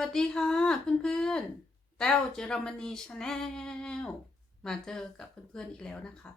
วัสดีค่ะเพื่อนๆ แต้วเจอรมนีชาแนลมาเจอกับเพื่อนๆอีกแล้วนะคะ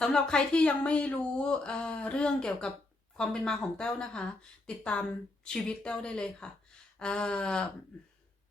สำหรับใครที่ยังไม่รู้เเรื่องเกี่ยวกับความเป็นมาของแต้วนะคะ ติดตามชีวิตแต้วได้เลยค่ะ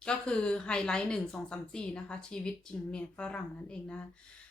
ก็คือไฮไลท์หนึ่งสองสามสี่นะคะ ชีวิตจริงเมียฝรั่งนั่นเองนะ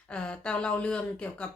เอ่อแต้วเล่าเรื่องเกี่ยวกับ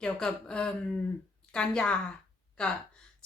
เกี่ยวกับการยากับ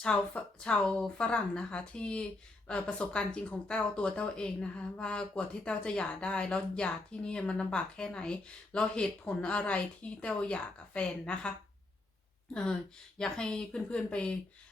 ชาวชาวฝรั่งนะคะที่ ประสบการณ์จริงของแต้วตัวแต้วเองนะคะว่ากว่าที่แต้วจะหย่าได้แล้วหย่าที่นี่มันลำบากแค่ไหนแล้วเหตุผลอะไรที่แต้วหย่ากับแฟนนะคะเอออยากให้เพื่อนๆไป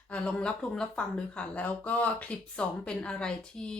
อลองรับชมรับฟังดูค่ะ แล้วก็คลิปสองเป็นอะไรที่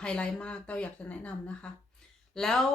ไฮไลท์มากแต้วอยากจะแนะนำนะคะ แล้ว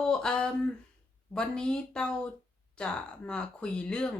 วันนี้เต้าจะมาคุยเรื่อง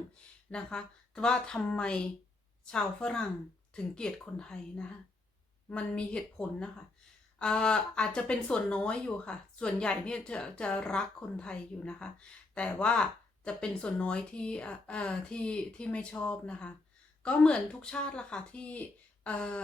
นะคะว่าทำไมชาวฝรั่งถึงเกลียดคนไทยนะคะ มันมีเหตุผลนะคะอาอาจจะเป็นส่วนน้อยอยู่ค่ะ ส่วนใหญ่เนี่ยจะจะรักคนไทยอยู่นะคะ แต่ว่าจะเป็นส่วนน้อยที่เอ่อที่ที่ไม่ชอบนะคะ ก็เหมือนทุกชาติละค่ะที่เอ่อ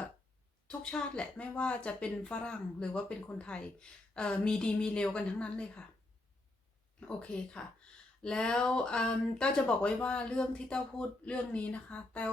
ทุกชาติแหละไม่ว่าจะเป็นฝรั่งหรือว่าเป็นคนไทยเอ่อมีดีมีเลวกันทั้งนั้นเลยค่ะ โอเคค่ะ แล้วเต้าจะบอกไว้ว่าเรื่องที่เต้าพูดเรื่องนี้นะคะ เต้า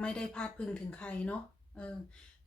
ไม่ได้พาดพิงถึงใครเนาะเออ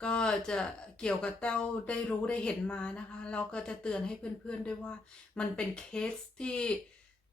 ก็จะเกี่ยวกับเต้าได้รู้ได้เห็นมานะคะแล้วก็จะเตือนให้เพื่อนๆด้วยว่า มันเป็นเคสที่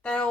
เต้า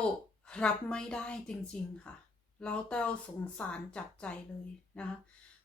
รับไม่ได้จริง ๆค่ะแล้วเต้าสงสารจับใจเลยนะคะ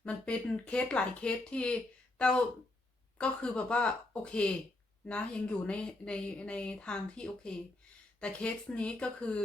มันเป็นเคสหลายเคสที่เต้าก็คือแบบว่าโอเคนะยังอยู่ในในในทางที่โอเค แต่เคสนี้ก็คือ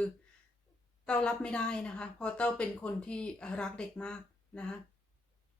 เต้ารับไม่ได้นะคะเพราะเต้าเป็นคนที่รักเด็กมากนะคะ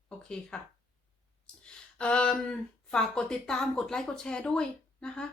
โอเคค่ะ ฝากกดติดตามกดไลค์กดแชร์ด้วยนะคะ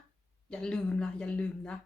อย่าลืมนะอย่าลืมนะ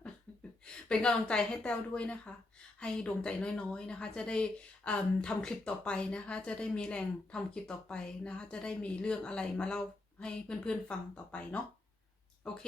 เป็นกำลังใจให้แต้วด้วยนะคะ ให้ดวงใจน้อยๆนะคะ จะได้ทำคลิปต่อไปนะคะ จะได้มีแรงทำคลิปต่อไปนะคะ จะได้มีเรื่องอะไรมาเล่าให้เพื่อนๆฟังต่อไปเนาะโอเค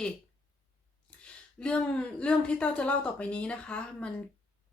เรื่องเรื่องที่เต้าจะเล่าต่อไปนี้นะคะ มัน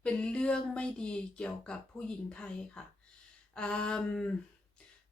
เป็นเรื่องไม่ดีเกี่ยวกับผู้หญิงไทยค่ะอืม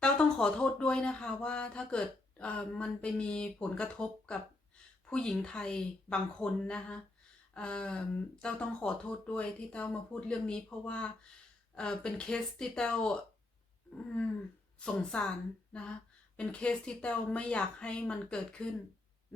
เต้าต้องขอโทษด้วยนะคะว่าถ้าเกิดมันไปมีผลกระทบกับผู้หญิงไทยบางคนนะคะเอ่อเต้าต้องขอโทษด้วยที่เต้ามาพูดเรื่องนี้ เพราะว่าเออเป็นเคสที่เต้าสงสารนะคะเป็นเคสที่เต้าไม่อยากให้มันเกิดขึ้น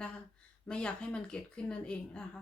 นะคะไม่อยากให้มันเกิดขึ้นนั่นเองนะคะ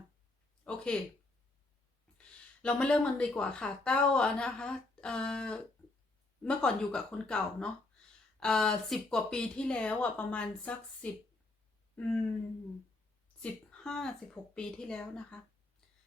โอเค เรามาเริ่มมันดีกว่าค่ะ เต้านะคะเมื่อก่อนอยู่กับคนเก่าเนาะ เอ่อสิบกว่าปีที่แล้วอะประมาณสักสิบอืมสิบห้าสิบหกปีที่แล้วนะคะ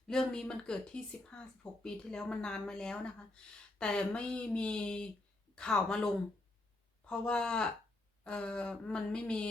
เรื่องนี้มันเกิดที่สิบห้าสิบหกปีที่แล้วมันนานมาแล้วนะคะ แต่ไม่มีข่าวมาลง เพราะว่าเอ่อมันไม่มี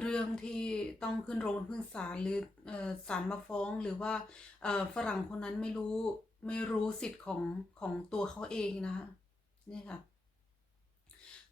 เรื่องที่ต้องขึ้นโรงขึ้นศาลหรืออ่อศาลมาฟ้องหรือว่าฝรั่งคนนั้นไม่รู้ไม่รู้สิทธิ์ของของตัวเขาเองนะคะนี่ค่ะ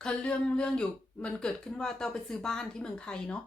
คือเรื่องเรื่องอยู่มันเกิดขึ้นว่าเต้าไปซื้อบ้านที่เมืองไทยเนาะ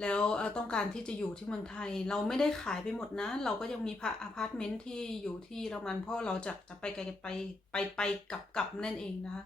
แล้วต้องการที่จะอยู่ที่เมืองไทย เราไม่ได้ขายไปหมดนะ เราก็ยังมีพาอพาร์ตเมนต์ที่อยู่ที่เรามันเพราะเราจะจะไปไกลไปไปไปกลับกลับนั่นเองนะคะ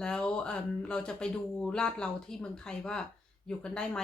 แล้วเออเราจะไปดูลาดเราที่เมืองไทยว่าอยู่กันได้ไหม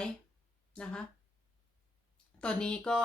นะคะตอนนี้ก็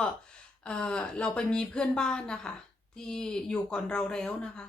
เออเราไปมีเพื่อนบ้านนะคะ ที่อยู่ก่อนเราแล้วนะคะ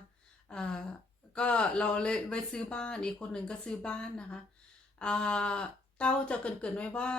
เออ ก็เราเลยไปซื้อบ้านอีกคนหนึ่งก็ซื้อบ้านนะคะอ่าเต้าจะเกรินๆไว้ว่า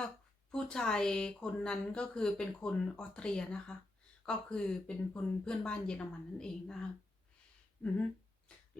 ผู้ชายคนนั้นก็คือเป็นคนออสเตรียนะคะ ก็คือเป็นคนเพื่อนบ้านเยอรมันนั่นเองนะคะอือฮึ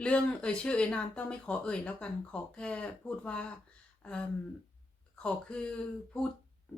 เรื่องเอ่ยชื่อเอ่ยนามต้องไม่ขอเอ่ยแล้วกันขอแค่พูดว่าอขอคือพูด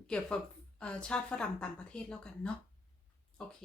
เกี่ยวกับชาติฝรั่งต่างประเทศแล้วกันเนาะโอเค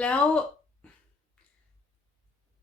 แล้ว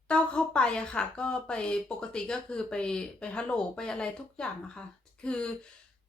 เต้าเข้าไปอะค่ะ ก็ไปปกติก็คือไปไปฮัลโหลไปอะไรทุกอย่างอะค่ะ คือ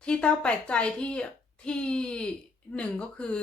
ที่เต้าแปลกใจที่ที่หนึ่งก็คือ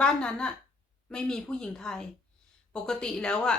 บ้านนั้นอะไม่มีผู้หญิงไทย ปกติแล้วอะ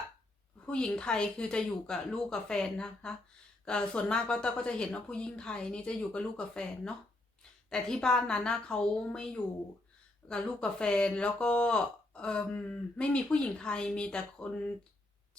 ผู้หญิงไทยคือจะอยู่กับลูกกับแฟนนะคะส่วนมากก็เต้าก็จะเห็นว่าผู้หญิงไทยนี่จะอยู่กับลูกกับแฟนเนาะแต่ที่บ้านนั้นนะเขาไม่อยู่กับลูกกับแฟนแล้วก็ไม่มีผู้หญิงไทยมีแต่คน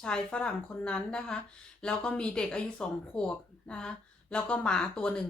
ชายฝรั่งคนนั้นนะคะ แล้วก็มีเด็กอายุสองขวบนะคะ แล้วก็หมาตัวหนึ่ง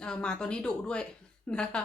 เออหมาตัวนี้ดุด้วยนะคะ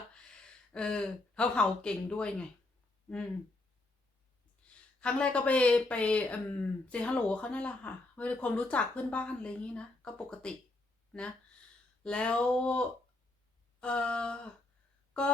เออเขาเห่าเก่งด้วยไง อืม ครั้งแรกก็ไปไปเซฮัลโหลเขานั่นแหละค่ะเพื่อความรู้จักเพื่อนบ้านอะไรอย่างนี้นะ ก็ปกตินะ แล้ว เออก็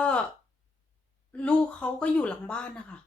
ลูกเขาก็อยู่หลังบ้านนะคะ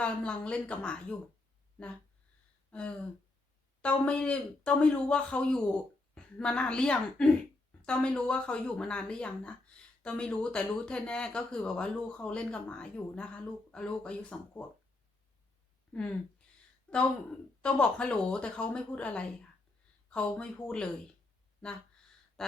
กำลังเล่นกับหมาอยู่นะ เออเต้าไม่เต้าไม่รู้ว่าเขาอยู่มานานหรือยังเต้าไม่รู้ว่าเขาอยู่มานานหรือยังนะเต้าไม่รู้แต่รู้แน่ๆก็คือแบบว่าลูกเขาเล่นกับหมาอยู่นะคะ ลูกลูกอายุสองขวบอืมต้องต้องบอกฮัลโหล แต่เขาไม่พูดอะไรค่ะเขาไม่พูดเลยนะแต่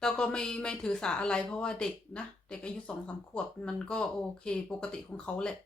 เราก็ไม่ไม่ถือสาอะไร เพราะว่าเด็กนะเด็กอายุสองสามขวบ มันก็โอเคปกติของเขาแหละ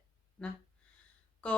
นะ ก็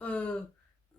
เออ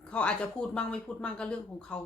เขาอาจจะพูดบ้างไม่พูดบ้างก็เรื่องของเขา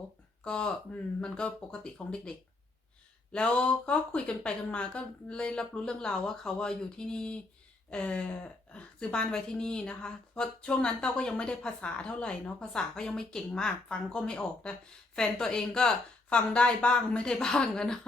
ก็อืมมันก็ปกติของเด็ก ๆ แล้วก็คุยกันไปกันมาก็เลยรับรู้เรื่องราวว่าเขาว่าอยู่ที่นี่เอ่อซื้อบ้านไว้ที่นี่นะคะ เพราะช่วงนั้นเต้าก็ยังไม่ได้ภาษาเท่าไหร่เนาะภาษาก็ยังไม่เก่งมาก ฟังก็ไม่ออกแต่แฟนตัวเองก็ฟังได้บ้างไม่ได้บ้างอะนะ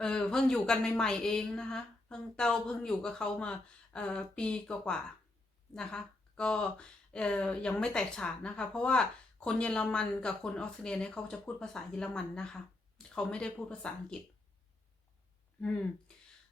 เออเพิ่งอยู่กันใหม่ๆเองนะคะ เพิ่งเต้าเพิ่งอยู่กับเขามาเอ่อปีกว่าๆนะคะ ก็ เอ่อยังไม่แตกฉานนะคะ เพราะว่าคนเยอรมันกับคนออสเตรเลียเนี่ยเขาจะพูดภาษาเยอรมันนะคะ เขาไม่ได้พูดภาษาอังกฤษ อืม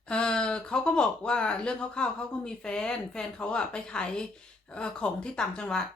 เออเขาก็บอกว่าเรื่องคร่าวๆเขาก็มีแฟน แฟนเขาอะไปขายของที่ต่างจังหวัด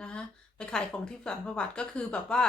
นะฮะไปขายของที่ต่างจังหวัดก็คือแบบว่า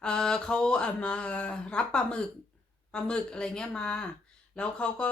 เออเขาเออมารับปลาหมึกปลาหมึกอะไรเงี้ยมา แล้วเขาก็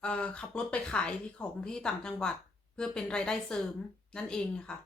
เออขับรถไปขายที่ของที่ต่างจังหวัด เพื่อเป็นรายได้เสริมนั่นเองค่ะ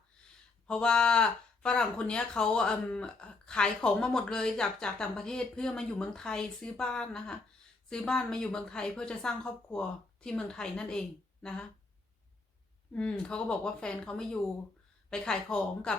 เพราะว่าฝรั่งคนนี้เขาขายของมาหมดเลยจากจากต่างประเทศเพื่อมาอยู่เมืองไทยซื้อบ้านนะคะ ซื้อบ้านมาอยู่เมืองไทยเพื่อจะสร้างครอบครัวที่เมืองไทยนั่นเองนะคะ อืมเขาก็บอกว่าแฟนเขาไม่อยู่ไปขายของกับ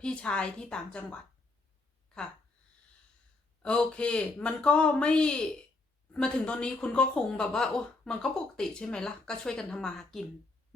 พี่ชายที่ต่างจังหวัดค่ะ โอเค มันก็ไม่มาถึงตอนนี้คุณก็คงแบบว่า โอ้มันก็ปกติใช่ไหมล่ะ ก็ช่วยกันทำมาหากิน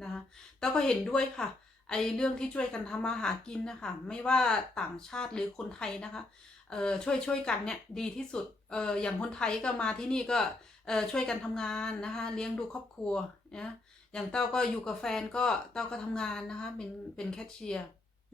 นะคะแต่ก็เห็นด้วยค่ะ ไอ้เรื่องที่ช่วยกันทำมาหากินนะคะ ไม่ว่าต่างชาติหรือคนไทยนะคะเออช่วยช่วยกันเนี่ยดีที่สุดเอออย่างคนไทยก็มาที่นี่ก็เออช่วยกันทำงานนะคะ เลี้ยงดูครอบครัวนะอย่างเต้าก็อยู่กับแฟนก็เต้าก็ทำงานนะคะ เป็นเป็นแคชเชียร์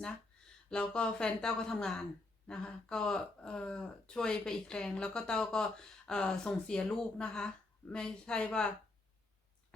นะแล้วก็แฟนเต้าก็ทำงานนะคะ ก็เออช่วยไปอีกแรงแล้วก็เต้าก็เออส่งเสียลูกนะคะ ไม่ใช่ว่า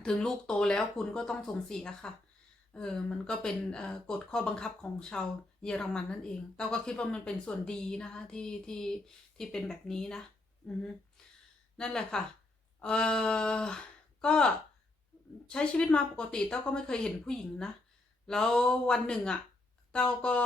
ถึงลูกโตแล้วคุณก็ต้องส่งเสียค่ะ เออมันก็เป็นกฎข้อบังคับของชาวเยอรมันนั่นเอง เราก็คิดว่ามันเป็นส่วนดีนะคะที่ที่ที่เป็นแบบนี้นะอือนั่นแหละค่ะเออก็ใช้ชีวิตมาปกติเต้าก็ไม่เคยเห็นผู้หญิงนะ แล้ววันหนึ่งอะ่ะเต้าก็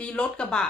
มีรถกระบะ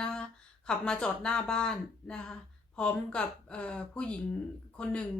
นะคะขับมาจอดหน้าบ้านนะคะพร้อมกับผู้หญิงคนหนึ่ง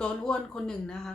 ตัวอ้วนคนหนึ่งนะคะ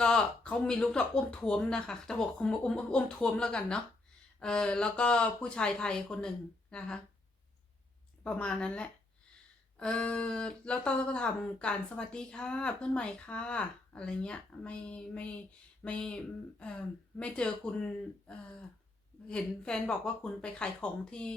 ก็เขามีลูกที่อ้วมท้วมนะคะจะบอกคงอ้วมอ้วมท้วมแล้วกันเนาะเออแล้วก็ผู้ชายไทยคนหนึ่งนะคะ ประมาณนั้นแหละเออแล้วต้าก็ทำการสวัสดีค่ะเพื่อนใหม่ค่ะ อะไรเงี้ยไม่ไม่ไม่เออไม่เจอคุณเออเห็นแฟนบอกว่าคุณไปขายของที่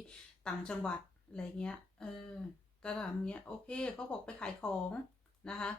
ต่างจังหวัดอะไรเงี้ยเออก็ทำเงี้ยโอเคเขาบอกไปขายของนะคะ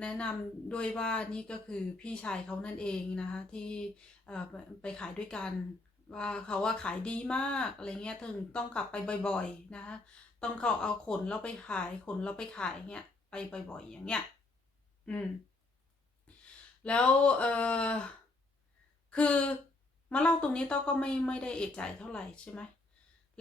แนะนำด้วยว่านี่ก็คือพี่ชายเขานั่นเองนะคะที่ไปขายด้วยกันว่าเขาว่าขายดีมากอะไรเงี้ยถึงต้องกลับไปบ่อยๆนะคะต้องเขาเอาขนเราไปขายขนเราไปขายเงี้ยไปบ่อยๆอย่างเงี้ยอืม แล้วเออคือมาเล่าตรงนี้เต้าก็ไม่ไม่ได้เอะใจเท่าไหร่ใช่ไหม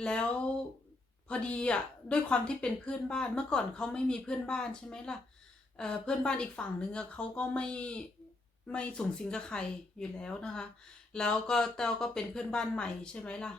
แล้วพอดีอะด้วยความที่เป็นเพื่อนบ้านเมื่อก่อนเขาไม่มีเพื่อนบ้านใช่ไหมล่ะเเพื่อนบ้านอีกฝั่งหนึ่งเขาก็ไม่ไม่สูงสิงกับใครอยู่แล้วนะคะ แล้วก็เต้าก็เป็นเพื่อนบ้านใหม่ใช่ไหมล่ะ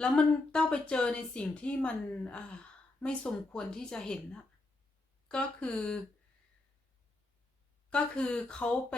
แล้วมันเต้าไปเจอในสิ่งที่มันไม่สมควรที่จะเห็นอะก็คือ ก็คือเขาไป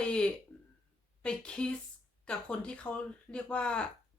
ไปคิสกับคนที่เขาเรียกว่า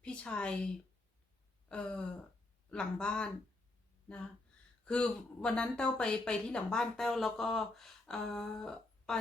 พี่ชายเออหลังบ้านนะ คือวันนั้นเต้าไปไปที่หลังบ้านเต้าแล้วก็เออไป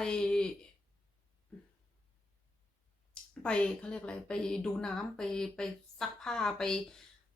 ไปเขาเรียกอะไรไปดูน้ำไปไปซักผ้าไป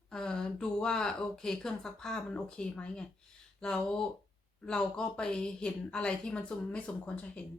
เอ่อดูว่าโอเค เครื่องซักผ้ามันโอเคไหมไงแล้วเราก็ไปเห็นอะไรที่มันมไม่สมควรจะเห็น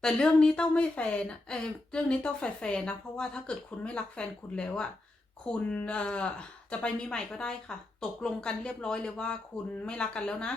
แต่เรื่องนี้เต้องไม่แฟร์นะเอยเรื่องนี้เต้องแฟร์นะ เพราะว่าถ้าเกิดคุณไม่รักแฟนคุณแล้วอะ คุณเอ่อจะไปมีใหม่ก็ได้ค่ะ ตกลงกันเรียบร้อยเลยว่าคุณไม่รักกันแล้วนะ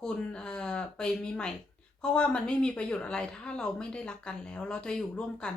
คุณเอ่อไปมีใหม่ เพราะว่ามันไม่มีประโยชน์อะไรถ้าเราไม่ได้รักกันแล้ว เราจะอยู่ร่วมกัน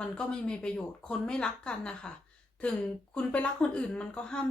มันก็ไม่มีประโยชน์ คนไม่รักกันนะคะถึงคุณไปรักคนอื่นมันก็ห้าม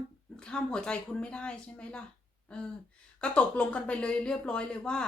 ห้ามหัวใจคุณไม่ได้ใช่ไหมล่ะ เออ ก็ตกลงกันไปเลยเรียบร้อยเลยว่า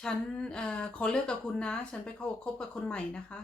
ฉันเอ่อขอเลิกกับคุณนะ ฉันไปคบกับคนใหม่นะคะ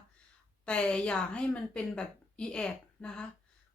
แต่อย่าให้มันเป็นแบบอีแอบนะคะ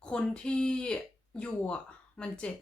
คนที่อยู่อะมันเจ็บ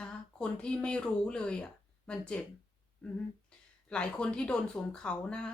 นะคนที่ไม่รู้เลยอะ มันเจ็บอืมหลายคนที่โดนสวมเขานะ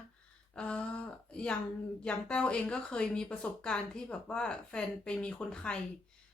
เอ่ออย่างอย่างแต้วเองก็เคยมีประสบการณ์ที่แบบว่าแฟนไปมีคนไทย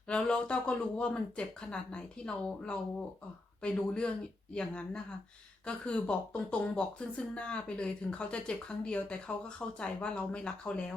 แล้วเราเต้าก็รู้ว่ามันเจ็บขนาดไหนที่เราเราเออไปรู้เรื่องอย่างนั้นนะคะ ก็คือบอกตรงๆ บอกซึ่งซึ่งหน้าไปเลย ถึงเขาจะเจ็บครั้งเดียว แต่เขาก็เข้าใจว่าเราไม่รักเขาแล้ว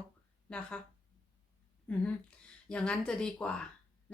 นะคะ อือ อย่างนั้นจะดีกว่า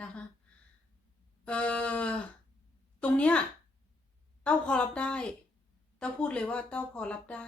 นะคะเออตรงเนี้ยเต้าพอรับได้ เต้าพูดเลยว่าเต้าพอรับได้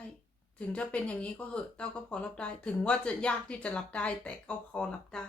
ถึงจะเป็นอย่างนี้ก็เหอะเต้าก็พอรับได้ ถึงว่าจะยากที่จะรับได้ แต่ก็พอรับได้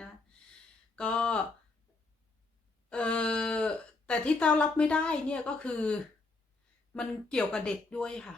นะ ก็เออแต่ที่เต้ารับไม่ได้เนี่ยก็คือ มันเกี่ยวกับเด็กด้วยค่ะ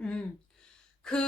อืม คือ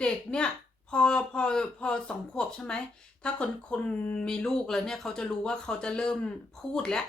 เด็กเนี่ย พอพอพอสองขวบใช่ไหม ถ้าคนคนมีลูกแล้วเนี่ยเขาจะรู้ว่าเขาจะเริ่มพูดแล้ว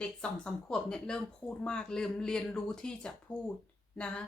เด็กสองสามขวบเนี่ยเริ่มพูดมาก เริ่มเรียนรู้ที่จะพูดนะคะ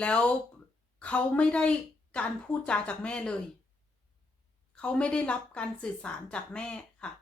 แล้วเขาไม่ได้การพูดจาจากแม่เลย เขาไม่ได้รับการสื่อสารจากแม่ค่ะ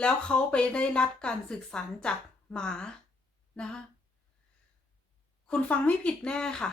แล้วเขาไปได้รับการสื่อสารจากหมานะคะคุณฟังไม่ผิดแน่ค่ะ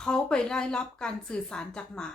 เขาไปได้รับการสื่อสารจากหมา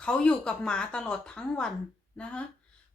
เขาอยู่กับหมาตลอดทั้งวันนะคะ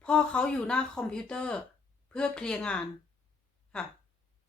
พ่อเขาอยู่หน้าคอมพิวเตอร์เพื่อเคลียร์งานค่ะ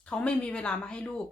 เขาไม่มีเวลามาให้ลูก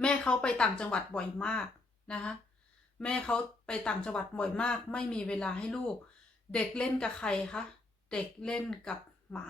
แม่เขาไปต่างจังหวัดบ่อยมากนะคะแม่เขาไปต่างจังหวัดบ่อยมาก ไม่มีเวลาให้ลูก เด็กเล่นกับใครคะเด็กเล่นกับหมา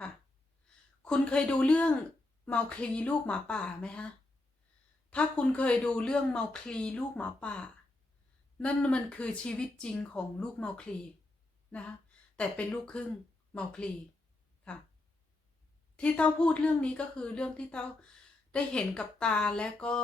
ค่ะ คุณเคยดูเรื่องเมาคลีลูกหมาป่าไหมฮะถ้าคุณเคยดูเรื่องเมาคลีลูกหมาป่า นั่นมันคือชีวิตจริงของลูกเมาคลีนะคะแต่เป็นลูกครึ่งเมาคลีค่ะ ที่เต้าพูดเรื่องนี้ก็คือเรื่องที่เต้าได้เห็นกับตาและก็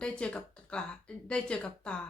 ได้เจอกับตาได้เจอกับตา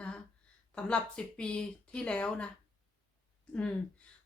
นะคะสำหรับสิบปีที่แล้วนะ อืม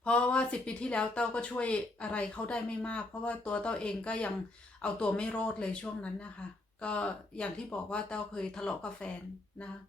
เพราะว่าสิบปีที่แล้วเต้าก็ช่วยอะไรเขาได้ไม่มาก เพราะว่าตัวเต้าเองก็ยังเอาตัวไม่รอดเลยช่วงนั้นนะคะ ก็อย่างที่บอกว่าเต้าเคยทะเลาะกับแฟนนะคะ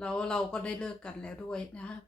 แล้วเราก็ได้เลิกกันแล้วด้วยนะคะ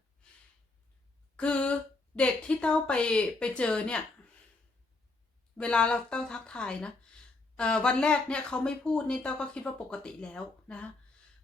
คือเด็กที่เต้าไปไปเจอเนี่ย เวลาเราเต้าทักทายนะวันแรกเนี่ยเขาไม่พูดนี่เต้าก็คิดว่าปกติแล้วนะคะ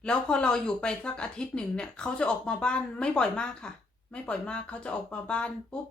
แล้วพอเราอยู่ไปสักอาทิตย์หนึ่งเนี่ยเขาจะออกมาบ้านไม่บ่อยมากค่ะ ไม่บ่อยมากเขาจะออกมาบ้านปุ๊บ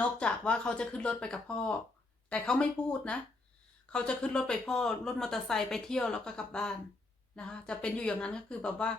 นอกจากว่าเขาจะขึ้นรถไปกับพ่อ แต่เขาไม่พูดนะ เขาจะขึ้นรถไปพ่อรถมอเตอร์ไซค์ไปเที่ยวแล้วก็กลับบ้าน นะคะจะเป็นอยู่อย่างนั้นก็คือแบบว่า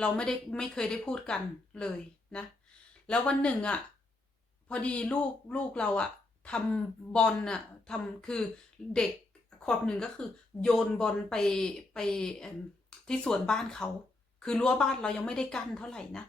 เราไม่ได้ไม่เคยได้พูดกันเลยนะ แล้ววันหนึ่งอะ่ะพอดีลูกลูกเราอะ่ะทำบอลอะ่ะทำคือเด็กขวบหนึ่งก็คือโยนบอลไปไปที่สวนบ้านเขา คือรั้วบ้านเรายังไม่ได้กั้นเท่าไหร่นะ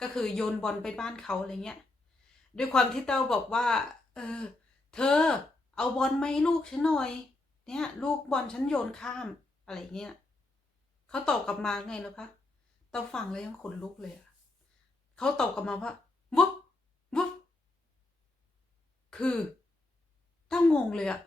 ก็คือโยนบอลไปบ้านเขาอะไรเงี้ย ด้วยความที่เต้าบอกว่า เออ เธอ เอาบอลมาให้ลูกฉันหน่อย เนี่ย ลูกบอลฉันโยนข้ามอะไรเงี้ย เขาตอบกลับมาไงแล้วคะเต้าฟังแล้วยังขนลุกเลยอะเขาตอบกลับมาว่าวุบวุบคือต้างงเลยอะ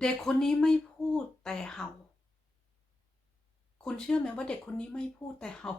เด็กคนนี้ไม่พูดแต่เห่า คุณเชื่อไหมว่าเด็กคนนี้ไม่พูดแต่เห่า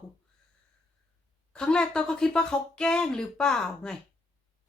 ครั้งแรกเต้าก็คิดว่าเขาแกล้งหรือเปล่าไง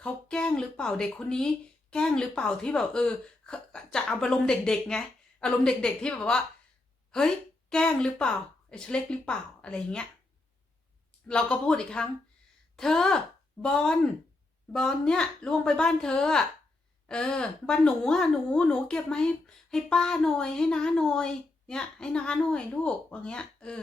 เขาแกล้งหรือเปล่าเด็กคนนี้ แกล้งหรือเปล่าที่แบบ เออ จะเอาอารมณ์เด็กๆไง อารมณ์เด็ก ๆ ที่แบบว่า เฮ้ย แกล้งหรือเปล่าไอ้เชเล็กหรือเปล่าอะไรอย่างเงี้ย เราก็พูดอีกครั้ง เธอบอลบอลเนี่ยล่วงไปบ้านเธออะเออบ้านหนูอะหนูหนูเก็บมาให้ให้ป้าหน่อยให้น้าหน่อยเนี่ยให้น้าหน่อยลูกอย่างเงี้ย เออ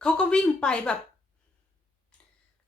เขาก็วิ่งไปแบบ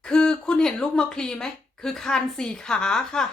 คือคุณเห็นลูกมะคลีไหมคือคานสี่ขาค่ะ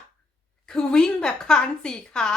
คือวิ่งแบบคานสี่ขา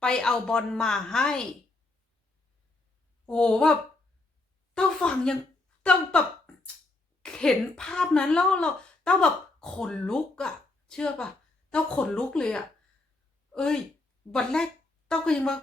ไปเอาบอลมาให้ โอ้แบบเต้าฟังยังเต้าแบบเห็นภาพนั้นแล้วเราเต้าแบบขนลุกอะเชื่อปะเต้าขนลุกเลยอะเอ้ยวันแรกเต้าก็ยังว่า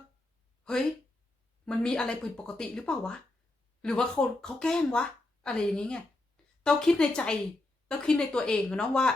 เฮ้ย มันมีอะไรผิดปกติหรือเปล่าวะหรือว่าเขาเขาแกล้งวะอะไรอย่างนี้ไงเต้าคิดในใจเต้าคิดในตัวเองเนาะว่า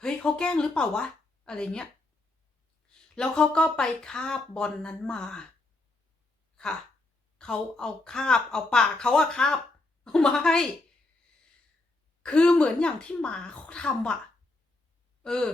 เฮ้ยเขาแกล้งหรือเปล่าวะอะไรเงี้ยแล้วเขาก็ไปคาบบอลนนั้นมาค่ะ เขาเอาคาบ เอาปากเขาอะคาบเอามาให้ คือเหมือนอย่างที่หมาเขาทำอะเออ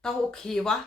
เต้าโอเควะ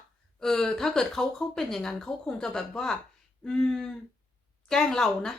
เออ ถ้าเกิดเขาเขาเป็นอย่างนั้นเขาคงจะแบบว่า อืม แกล้งเรานะ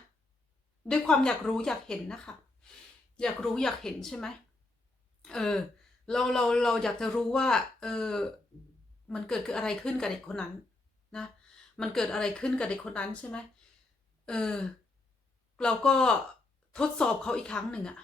ด้วยความอยากรู้อยากเห็นนะคะ อยากรู้อยากเห็นใช่ไหมเออ เราเราเราอยากจะรู้ว่า เออ มันเกิดคืออะไรขึ้นกับเด็กคนนั้น นะ มันเกิดอะไรขึ้นกับเด็กคนนั้นใช่ไหมเออ เราก็ทดสอบเขาอีกครั้งหนึ่งอะ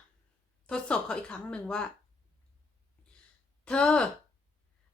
ทดสอบเขาอีกครั้งหนึ่งว่า เธอ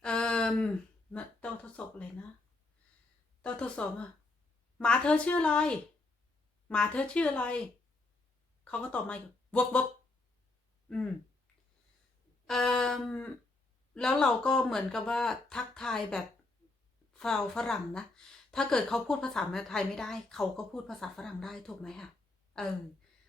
เอ่อต้องทดสอบอะไรนะต้องทดสอบอะหมาเธอชื่ออะไรหมาเธอชื่ออะไรเขาก็ตอบมาวบวบอืมเอ่อแล้วเราก็เหมือนกับว่าทักทายแบบฝรั่งนะ ถ้าเกิดเขาพูดภาษาไทยไม่ได้ เขาก็พูดภาษาฝรั่งได้ถูกไหมคะ เออ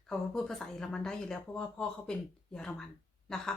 เขาพูดภาษาเยอรมันได้อยู่แล้ว เพราะว่าพ่อเขาเป็นเยอรมันนะคะ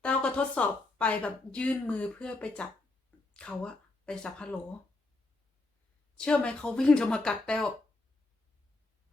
เต้าก็ทดสอบไปแบบยื่นมือเพื่อไปจับเขาอะไปจับฮัลโหล เชื่อไหมเขาวิ่งจะมากัดแต้ว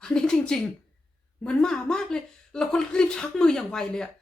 อันนี้จริง ๆ เหมือนหมามากเลยเราก็รีบชักมืออย่างไวเลยอะ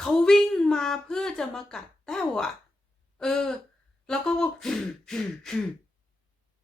เขาวิ่งมาเพื่อจะมากัดแต้วอะเออ แล้วก็ว่า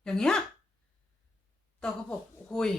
อย่างเงี้ยตอเขาบอกโอ้ย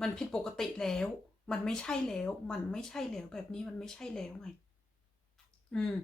มันผิดปกติแล้ว มันไม่ใช่แล้ว มันไม่ใช่แล้ว แบบนี้มันไม่ใช่แล้วไง อืม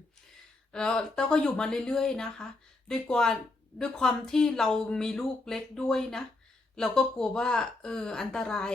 แล้วเต้าก็อยู่มาเรื่อยๆนะคะ ด้วยความด้วยความที่เรามีลูกเล็กด้วยนะ เราก็กลัวว่า เออ อันตราย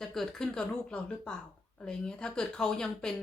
จะเกิดขึ้นกับลูกเราหรือเปล่า อะไรเงี้ย ถ้าเกิดเขายังเป็น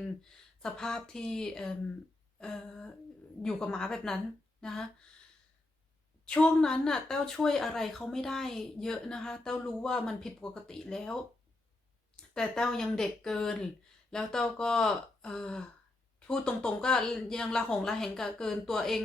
สภาพที่เออเอออยู่กับหมาแบบนั้นนะคะช่วงนั้นน่ะแต้วช่วยอะไรเขาไม่ได้เยอะนะคะแต้วรู้ว่ามันผิดปกติแล้ว แต่แต้วยังเด็กเกิน แล้วแต้วก็พูดตรงๆก็ยังละหงละแหงกเกินตัวเอง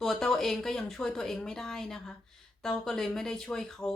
ตัวแต้วเองก็ยังช่วยตัวเองไม่ได้นะคะแต้วก็เลยไม่ได้ช่วยเขา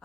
เ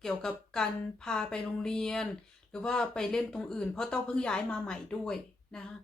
เกี่ยวกับการพาไปโรงเรียน หรือว่าไปเล่นตรงอื่น เพราะแต้วเพิ่งย้ายมาใหม่ด้วยนะคะ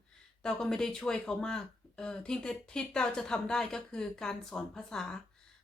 แต้วก็ไม่ได้ช่วยเขามากเที่ที่แต้วจะทำได้ก็คือการสอนภาษา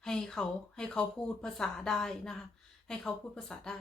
ให้เขาให้เขาพูดภาษาได้นะคะ ให้เขาพูดภาษาได้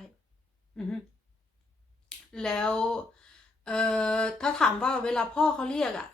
อือ แล้วเอ่อถ้าถามว่าเวลาพ่อเขาเรียกอะ่ะ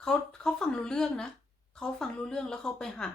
เขาเขาฟังรู้เรื่องนะเขาฟังรู้เรื่องแล้วเขาไปหา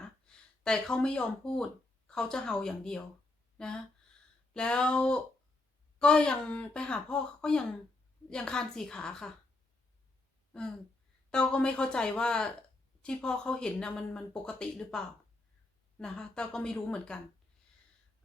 แต่เขาไม่ยอมพูด เขาจะเห่าอย่างเดียวนะแล้วก็ยังไปหาพ่อเขาก็ยังยังคานสี่ขาค่ะเออเต้าก็ไม่เข้าใจว่าที่พ่อเขาเห็นนะมันมันปกติหรือเปล่านะคะเต้าก็ไม่รู้เหมือนกัน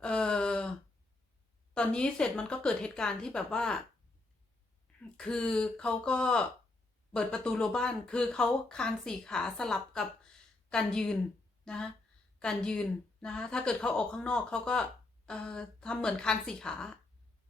เออ ตอนนี้เสร็จมันก็เกิดเหตุการณ์ที่แบบว่า คือเขาก็เปิดประตูรั้วบ้าน คือเขาคานสี่ขาสลับกับการยืนนะคะการยืนนะคะ ถ้าเกิดเขาออกข้างนอกเขาก็เอ่อทำเหมือนคานสี่ขา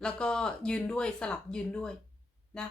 แล้วก็ยืนด้วยสลับยืนด้วยนะ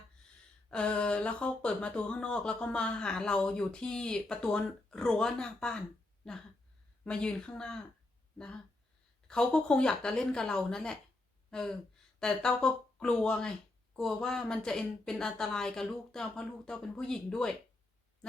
เออแล้วเขาเปิดประตูข้างนอกแล้วก็มาหาเราอยู่ที่ประตูรั้วหน้าบ้านนะคะมายืนข้างหน้านะคะเขาก็คงอยากจะเล่นกับเรานั่นแหละ เออ แต่เต้าก็กลัวไง กลัวว่ามันจะเป็นอันตรายกับลูกเต้าเพราะลูกเต้าเป็นผู้หญิงด้วย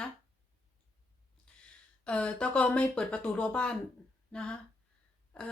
นะ เออเต้าก็ไม่เปิดประตูรั้วบ้านนะคะเออ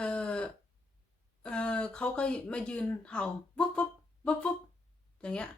เออเขาก็มายืนเห่าวุบวุบวุบวุบอย่างเงี้ย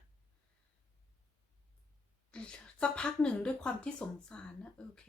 สักพักหนึ่งด้วยความที่สงสารนะโอเค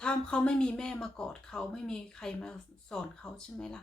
ถ้าเขาไม่มีแม่มากอดเขาไม่มีใครมาสอนเขาใช่ไหมล่ะ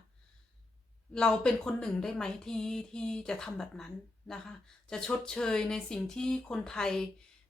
เราเป็นคนหนึ่งได้ไหมที่ที่จะทำแบบนั้นนะคะ จะชดเชยในสิ่งที่คนไทย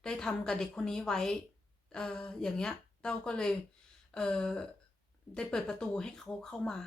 ได้ทำกับเด็กคนนี้ไว้เอ่ออย่างเงี้ยเต้าก็เลยเอ่อได้เปิดประตูให้เขาเข้ามา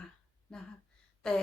นะคะแต่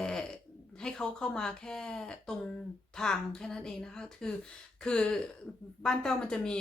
ให้เขาเข้ามาแค่ตรงทางแค่นั้นเองนะคะ คือคือบ้านเต้ามันจะมี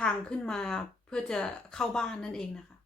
ทางขึ้นมาเพื่อจะเข้าบ้านนั่นเองนะคะ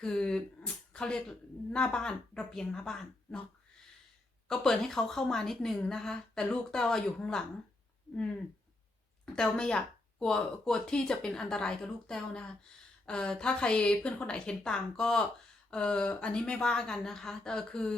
คือเขาเรียกหน้าบ้านระเบียงหน้าบ้านเนาะ ก็เปิดให้เขาเข้ามานิดนึงนะคะ แต่ลูกแต้วอยู่ข้างหลัง อืมแต้วไม่อยากกลัวกลัวที่จะเป็นอันตรายกับลูกแต้วนะคะเอ่อถ้าใครเพื่อนคนไหนเห็นต่างก็เอ่ออันนี้ไม่ว่ากันนะคะแต่คือ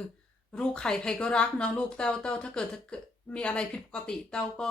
ลูกใครใครก็รักเนาะลูกแต้วแต้วถ้าเกิดถ้าเกิดมีอะไรผิดปกติแต้วก็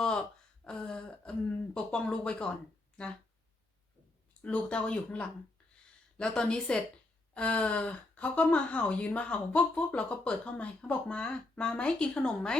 เอ่อปกป้องลูกไว้ก่อนนะ ลูกแต้วก็อยู่ข้างหลัง แล้วตอนนี้เสร็จ เออเขาก็มาเห่ายืนมาเห่าปุ๊บปุ๊บเราก็เปิดเข้ามาเขาบอกมา มาไหมกินขนมไหม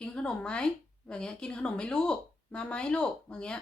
กินขนมไหมอย่างเงี้ย กินขนมไหมลูก มาไหมลูกอย่างเงี้ย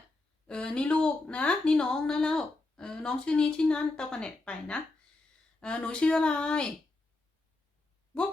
เออนี่ลูกนะ นี่น้องนะแล้วเออน้องชื่อนี้ชื่อนั้นเตากันเนตไปนะเออหนูชื่ออะไรวุ๊บ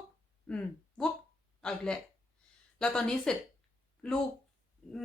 อืมวุ๊บเอาอีกแหละแล้วตอนนี้เสร็จลูก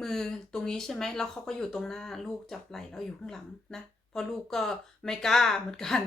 มือตรงนี้ใช่ไหมแล้วเขาก็อยู่ตรงหน้า ลูกจับไหล่เราอยู่ข้างหลังนะเพราะลูกก็ไม่กล้าเหมือนกัน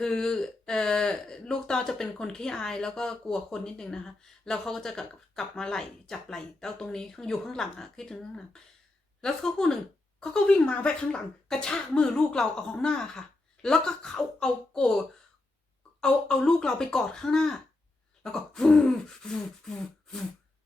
คือเอ่อลูกเต้าจะเป็นคนขี้อายแล้วก็กลัวคนนิดนึงนะคะ แล้วเขาก็จะกลับกลับมาไหลจับไหลเต้าตรงนี้อยู่ข้างหลังอะคิดถึงข้างหลัง แล้วสักครู่หนึ่งเขาก็วิ่งมาแวะข้างหลัง กระชากมือลูกเราเอาข้างหน้าค่ะ แล้วก็เขาเอาโกเอาเอาลูกเราไปกอดข้างหน้า แล้วก็ฟูฟูฟูฟู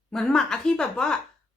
เหมือนหมาที่แบบว่า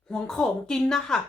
หวงของกินนะคะ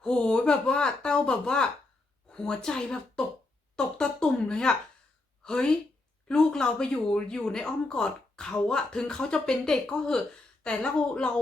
โหแบบว่าเต้าแบบว่า หัวใจแบบตกตกตะตุ่มเลยอะ เฮ้ย ลูกเราไปอยู่อยู่ในอ้อมกอดเขาอะถึงเขาจะเป็นเด็กก็เหอะ แต่เราเรา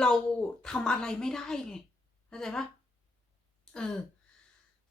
เราทำอะไรไม่ได้ไงเข้าใจปะเออ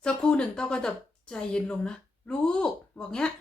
สักครู่หนึ่งเต้าก็จะใจเย็นลงนะลูกบอกเงี้ย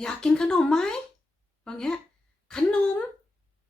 อยากกินขนมไหมบอกเงี้ย ขนม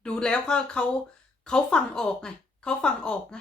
ดูแล้วเขาเขาเขาฟังออกไงเขาฟังออกไง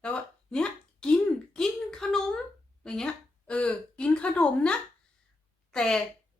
แล้วว่าเนี้ยกินกินขนมอย่างเงี้ย เออ กินขนมนะ แต่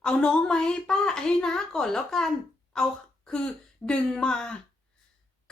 เอาน้องมาให้ป้าให้น้าก่อนแล้วกัน เอาคือดึงมา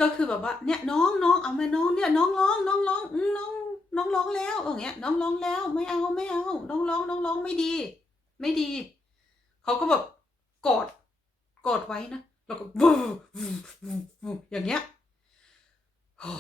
ก็คือแบบว่า เนี่ยน้องน้องเอามาน้องเนี่ยน้องร้องน้องร้องน้องน้องร้องแล้วอย่างเงี้ย น้องร้องแล้วไม่เอาไม่เอาน้องร้องน้องร้องไม่ดี ไม่ดีเขาก็แบบกอดกอดไว้นะแล้วก็วูวูวูวูอย่างเงี้ยโอ้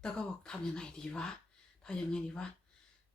แต่ก็บอกทำยังไงดีวะทำยังไงดีวะ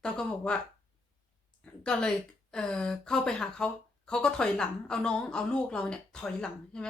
แต่ก็บอกว่า ก็เลย เอ่อเข้าไปหาเขาเขาก็ถอยหลัง เอาน้องเอาลูกเราเนี่ยถอยหลังใช่ไหม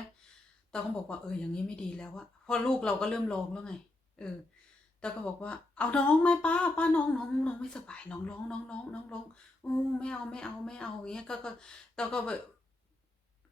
แต่ก็บอกว่าเอออย่างนี้ไม่ดีแล้วอะเพราะลูกเราก็เริ่มร้องแล้วไง เออแต่ก็บอกว่าเอาน้องไหมป้า ป้าน้องน้องน้องไม่สบายน้องร้องน้องร้องน้องร้องอู้ไม่เอาไม่เอาไม่เอาอย่างเงี้ยก็ก็แต่ก็แบบ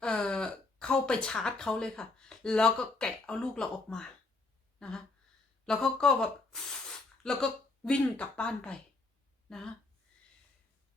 เอ่อเข้าไปชาร์จเขาเลยค่ะ แล้วก็แกะเอาลูกเราออกมานะคะแล้วเขาก็แบบแล้วก็วิ่งกลับบ้านไปนะ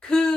คือ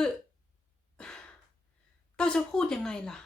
เราจะพูด ยังไงล่ะ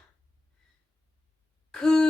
คือ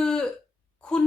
คุณ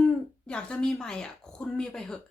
อยากจะมีใหม่อะ คุณมีไปเหอะ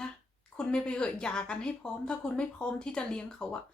นะ คุณไม่ไปเหอะหย่ากันให้พร้อม ถ้าคุณไม่พร้อมที่จะเลี้ยงเขาอะ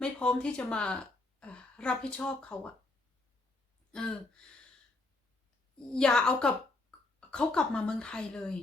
ไม่พร้อมที่จะมารับผิดชอบเขาอะ เออ อย่าเอากับเขากลับมาเมืองไทยเลย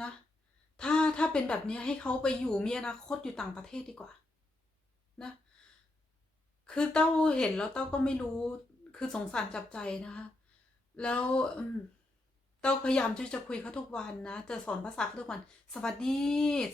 นะ ถ้าถ้าเป็นแบบนี้ให้เขาไปอยู่มีอนาคตอยู่ต่างประเทศดีกว่า นะ คือเต้าเห็นแล้วเต้าก็ไม่รู้ คือสงสารจับใจนะคะ แล้วเต้าพยายามที่จะคุยเขาทุกวันนะ จะสอนภาษาเขาทุกวัน สวัสดี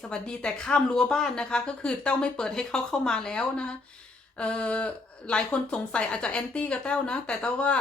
สวัสดีแต่ข้ามรั้วบ้านนะคะ ก็คือเต้าไม่เปิดให้เขาเข้ามาแล้วนะคะเอ่อหลายคนสงสัยอาจจะแอนตี้กับเต้านะ แต่เต้าว่า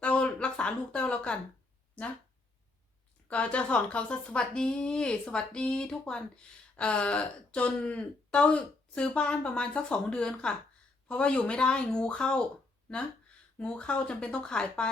เต้ารักษาลูกเต้าแล้วกันนะ ก็จะสอนเขาสวัสดี สวัสดีทุกวันเอ่อจนเต้าซื้อบ้านประมาณสักสองเดือนค่ะ เพราะว่าอยู่ไม่ได้งูเข้านะ งูเข้าจำเป็นต้องขายไป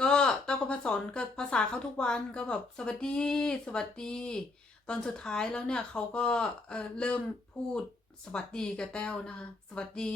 ก็เต้าก็ผสอนกับภาษาเขาทุกวันก็แบบสวัสดี สวัสดี ตอนสุดท้ายแล้วเนี่ยเขาก็เอ่อเริ่มพูดสวัสดีกับแต้วนะคะสวัสดี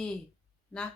นะ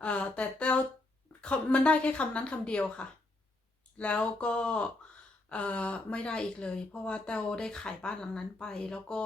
เอ่อแต่แต้วเขามันได้แค่คำนั้นคำเดียวค่ะ แล้วก็เอ่อไม่ได้อีกเลย เพราะว่าแต้วได้ขายบ้านหลังนั้นไป แล้วก็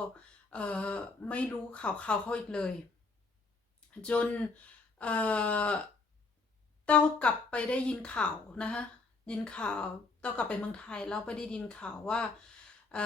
เอ่อไม่รู้ข่าวข่าวเขาอีกเลย จนเอ่อ เต้ากลับไปได้ยินข่าวนะคะยินข่าวเต้ากลับไปเมืองไทยแล้วไปได้ยินข่าวว่าเ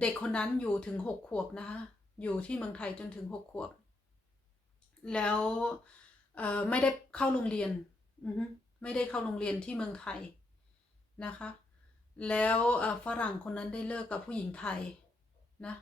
เด็กคนนั้นอยู่ถึงหกขวบนะคะอยู่ที่เมืองไทยจนถึงหกขวบ แล้วไม่ได้เข้าโรงเรียนไม่ได้เข้าโรงเรียนที่เมืองไทยนะคะ แล้วฝรั่งคนนั้นได้เลิกกับผู้หญิงไทยนะ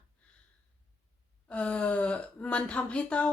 เออมันทำให้เต้า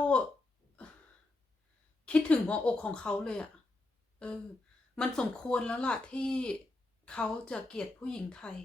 คิดถึงหัวอกของเขาเลยอะ เออ มันสมควรแล้วล่ะที่เขาจะเกลียดผู้หญิงไทย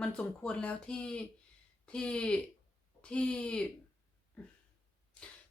มันสมควรแล้วที่ที่ที่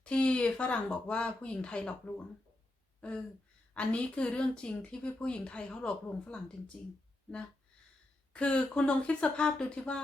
ที่ฝรั่งบอกว่าผู้หญิงไทยหลอกลวง เออ อันนี้คือเรื่องจริงที่ผู้หญิงไทยเขาหลอกลวงฝรั่งจริง ๆ นะ คือคุณลองคิดสภาพดูที่ว่า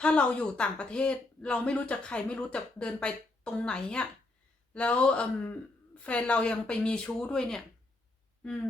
ถ้าเราอยู่ต่างประเทศ เราไม่รู้จักใครไม่รู้จักเดินไปตรงไหนอะ่ะแล้วแฟนเรายังไปมีชู้ด้วยเนี่ย อืม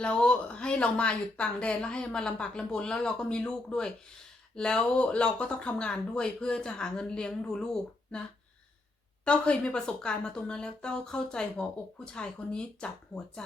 แล้วให้เรามาอยู่ต่างแดนแล้วให้มาลำบากลำบนแล้วเราก็มีลูกด้วย แล้วเราก็ต้องทำงานด้วยเพื่อจะหาเงินเลี้ยงดูลูกนะเต้าเคยมีประสบการณ์มาตรงนั้น แล้วเต้าเข้าใจหัวอกผู้ชายคนนี้จับหัวใจ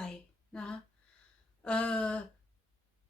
นะเออ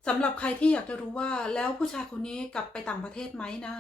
สำหรับใครที่อยากจะรู้ว่าแล้วผู้ชายคนนี้กลับไปต่างประเทศไหมนะ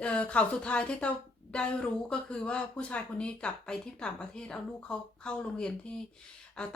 เออข่าวสุดท้ายที่เต้า ได้รู้ก็คือว่าผู้ชายคนนี้กลับไปที่ต่างประเทศเอาลูกเขาเข้าโรงเรียนที่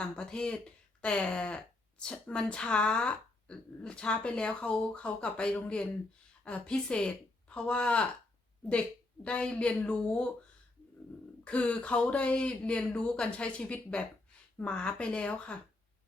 ต่างประเทศ แต่มันช้าช้าไปแล้วเขาเขากลับไปโรงเรียนพิเศษ เพราะว่าเด็กได้เรียนรู้ คือเขาได้เรียนรู้การใช้ชีวิตแบบหมาไปแล้วค่ะ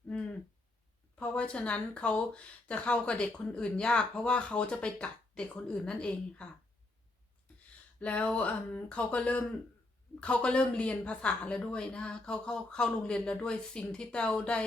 อืม เพราะว่าฉะนั้นเขาจะเข้ากับเด็กคนอื่นยาก เพราะว่าเขาจะไปกัดเด็กคนอื่นนั่นเองค่ะ แล้วเขาก็เริ่มเขาก็เริ่มเรียนภาษาแล้วด้วยนะคะเขาเข้าเข้าโรงเรียนแล้วด้วยสิ่งที่เต้าได้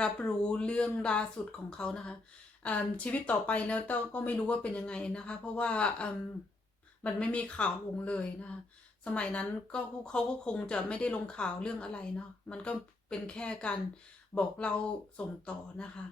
รับรู้เรื่องล่าสุดของเขานะคะชีวิตต่อไปแล้วเต้าก็ไม่รู้ว่าเป็นยังไงนะคะ เพราะว่ามมันไม่มีข่าวลงเลยนะคะสมัยนั้นก็เขาก็คงจะไม่ได้ลงข่าวเรื่องอะไรเนาะมันก็เป็นแค่การบอกเราส่งต่อนะคะ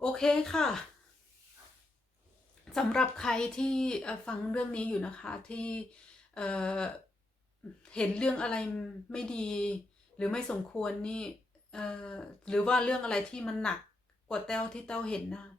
โอเคค่ะ สำหรับใครที่ฟังเรื่องนี้อยู่นะคะที่เห็นเรื่องอะไรไม่ดี หรือไม่สมควรนี่หรือว่าเรื่องอะไรที่มันหนักกว่าแต้วที่แต้วเห็นนะคะ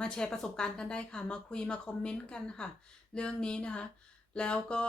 มาแชร์ประสบการณ์กันได้ค่ะ มาคุยมาคอมเมนต์กันค่ะ เรื่องนี้นะคะ แล้วก็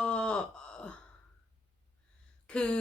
คือ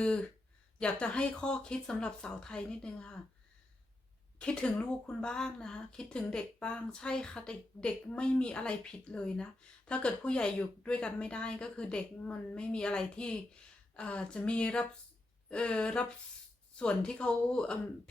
อยากจะให้ข้อคิดสำหรับสาวไทยนิดนึงค่ะ คิดถึงลูกคุณบ้างนะคะคิดถึงเด็กบ้างใช่ค่ะเด็กเด็กไม่มีอะไรผิดเลยนะ ถ้าเกิดผู้ใหญ่อยู่ด้วยกันไม่ได้ก็คือเด็กมันไม่มีอะไรที่จะมีรับรับส่วนที่เขา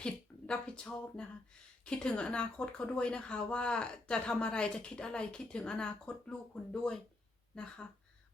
ผิดรับผิดชอบนะคะ คิดถึงอนาคตเขาด้วยนะคะ ว่าจะทำอะไรจะคิดอะไรคิดถึงอนาคตลูกคุณด้วยนะคะ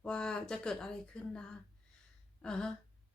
ว่าจะเกิดอะไรขึ้นนะอ่า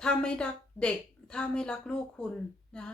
ถ้าไม่รักเด็กถ้าไม่รักลูกคุณนะ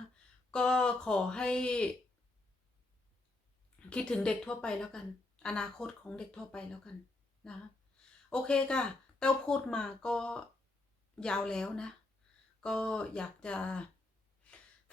ก็ขอให้ คิดถึงเด็กทั่วไปแล้วกัน อนาคตของเด็กทั่วไปแล้วกันนะโอเคค่ะ เต้าพูดมาก็ยาวแล้วนะ ก็อยากจะ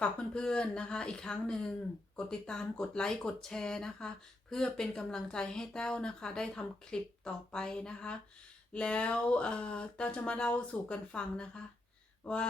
ฝากเพื่อนๆนะคะ อีกครั้งหนึ่งกดติดตามกดไลค์กดแชร์นะคะ เพื่อเป็นกำลังใจให้แต้วนะคะ ได้ทำคลิปต่อไปนะคะ แล้วเต้วจะมาเล่าสู่กันฟังนะคะ ว่า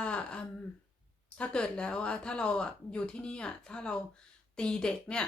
ถ้าเกิดแล้วอะถ้าเราอะอยู่ที่นี่อะถ้าเราตีเด็กเนี่ย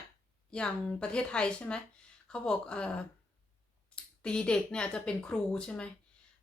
อย่างประเทศไทยใช่ไหมเขาบอกเอ่อตีเด็กเนี่ยจะเป็นครูใช่ไหม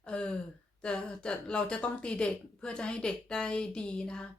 เออจะจะเราจะต้องตีเด็กเพื่อจะให้เด็กได้ดีนะคะ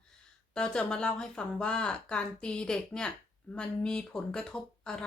เราจะมาเล่าให้ฟังว่าการตีเด็กเนี่ยมันมีผลกระทบอะไร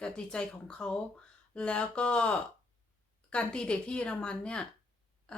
กับจิตใจของเขา แล้วก็การตีเด็กที่เยอรมันเนี่ย เ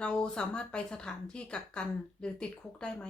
เราสามารถไปสถานที่กักกันหรือติดคุกได้ไหม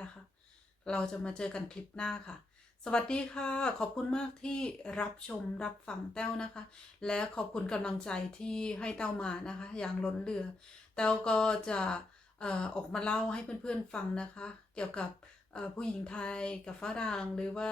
นะคะ เราจะมาเจอกันคลิปหน้าค่ะ สวัสดีค่ะ ขอบคุณมากที่รับชมรับฟังแต้วนะคะ และขอบคุณกำลังใจที่ให้แต้วมานะคะ อย่างล้นเหลือ แต้วก็จะอออกมาเล่าให้เพื่อนๆฟังนะคะ เกี่ยวกับผู้หญิงไทยกับฝรั่งหรือว่า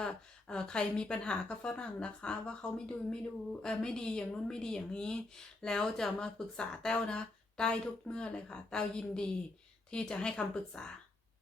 ใครมีปัญหากับฝรั่งนะคะ ว่าเขาไม่ดูไม่ดูไม่ดีอย่างนู้นไม่ดีอย่างนี้ แล้วจะมาปรึกษาแต้วนะ ได้ทุกเมื่อเลยค่ะ แต้วยินดีที่จะให้คำปรึกษา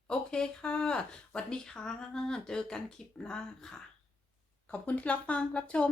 โอเคค่ะสวัสดีค่ะ เจอกันคลิปหน้าค่ะ ขอบคุณที่รับฟังรับชม